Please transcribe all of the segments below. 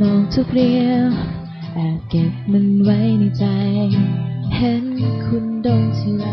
มองทุกเรียวแอบเก็บมันไว้ในใจ เห็นคุณดนทีไร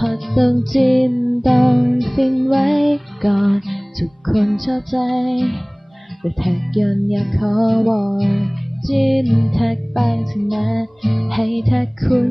ฮอต้องจินต้องฟินไว้ก่อน ทุกคนชอบใจ แต่แท็กย้อนอยากขอวอนจินแท็กไปถึงนะให้แท็กคุณ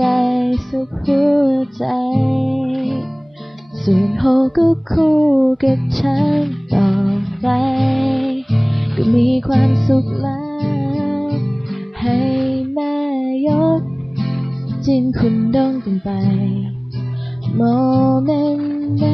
ได้สุขหัวใจส่วนโฮก็คู่กับฉันต่อไป มีความสุขแล้ว ให้แม่ยก จินคุณดองกันไป โมเมนต์ไหน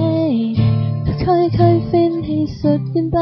ถ้าค่อยฟินให้สุดกันไป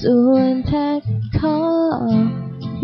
ส่วนแท็กขอ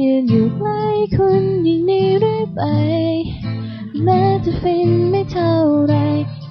ยืนอยู่ใกล้คุณอย่างนี้เรื่อยไป แม้จะฟินไม่เท่าไร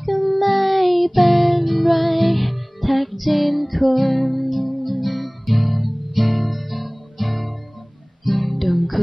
ก็ไม่เป็นไรแท็กจินคุณ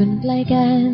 ดวงคุณใกล้กัน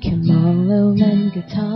แค่มองแล้วมันก็ท้อ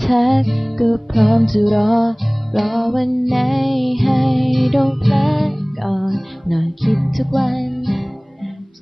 แท็กก็พร้อมจะรอ รอวันไหนให้โดนแผลก่อนนอนคิดทุกวัน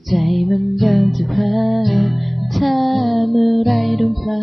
ใจมันเริ่มจะเพ้อถ้าเมื่อไรโดนเพลอ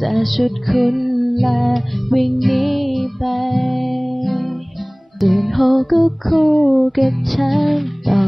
จะชุดคุณลาวิ่งหนีไปส่นโฮก็คู่กับฉันต่อ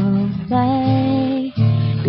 ไป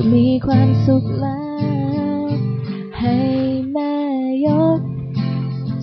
ก็มีความสุขแล้ว ให้แม่ยก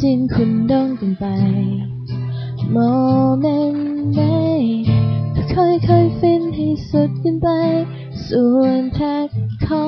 จินคุณดองกันไป โมเมนต์ไหนถ้าค่อยฟินให้สุดกันไป ส่วนแท็กขอ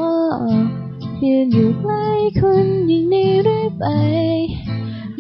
ยืนอยู่ใกล้คุณอย่งนี้เรื่อยไป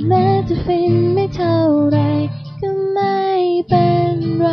แม้จะฟินไม่เท่าไรก็ไม่เป็นไร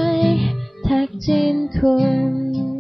แท็กจินคุณ